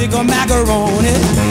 big macaroni.